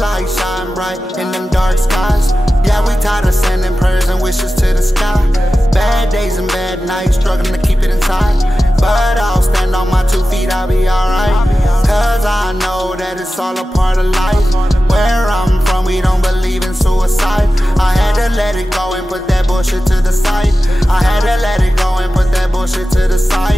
shine bright in them dark skies. Yeah, we tired of sending prayers and wishes to the sky. Bad days and bad nights, struggling to keep it inside. But I'll stand on my two feet, I'll be alright. Cause I know that it's all a part of life. Where I'm from, we don't believe in suicide. I had to let it go and put that bullshit to the side. I had to let it go and put that bullshit to the side.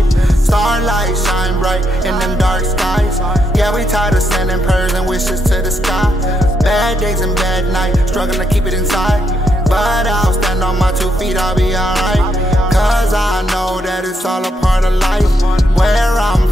Tired of sending prayers and wishes to the sky. Bad days and bad nights, struggling to keep it inside. But I'll stand on my two feet, I'll be alright. Cause I know that it's all a part of life. Where I'm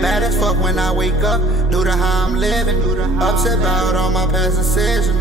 Mad as fuck when I wake up, new to how I'm living. Upset about all my past decisions.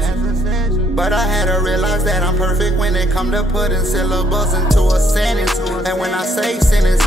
But I had to realize that I'm perfect when it come to putting syllables into a sentence. And when I say sentence,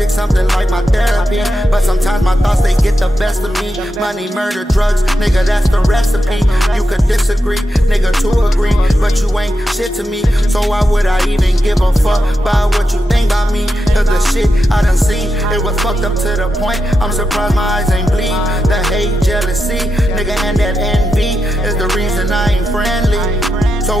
something like my therapy. But sometimes my thoughts they get the best of me. Money, murder, drugs, nigga, that's the recipe. You could disagree, nigga, to agree, but you ain't shit to me. So why would I even give a fuck about what you think about me? Cause the shit I done seen, it was fucked up to the point. I'm surprised my eyes ain't bleed. The hate, jealousy, nigga, and that envy is the reason I ain't friendly. So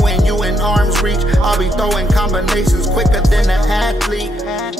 when you in arm's reach, I'll be throwing combinations quicker than an athlete.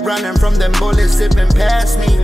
Running from them bullets zipping past me.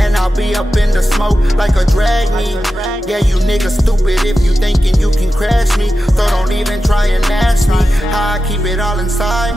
And I'll be up in the smoke like a drag me. Yeah, you niggas stupid if you thinking you can crash me. So don't even try and ask me how I keep it all inside.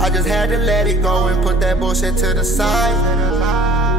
I just had to let it go and put that bullshit to the side.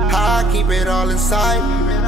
How I keep it all inside.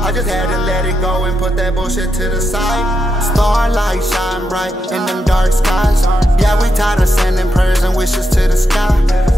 I just had to let it go and put that bullshit to the side. Starlight shine bright in them dark skies. Yeah, we tired of sending prayers and wishes to the sky.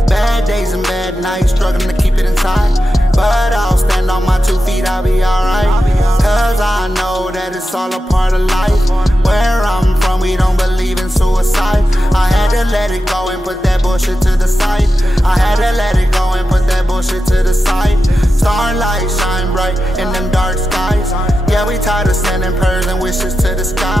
It's all a part of life. Where I'm from, we don't believe in suicide. I had to let it go and put that bullshit to the side. I had to let it go and put that bullshit to the side. Starlight shine bright in them dark skies. Yeah, we tired of sending prayers and wishes to the sky.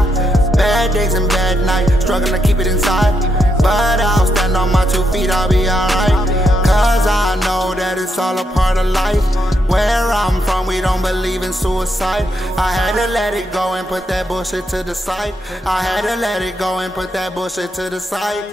Bad days and bad nights, struggling to keep it inside. But I'll stand on my two feet, I'll be alright. Cause I know that it's all a part of life. Where I'm from, we don't believe in suicide. I had to let it go and put that bullshit to the side. I had to let it go and put that bullshit to the side.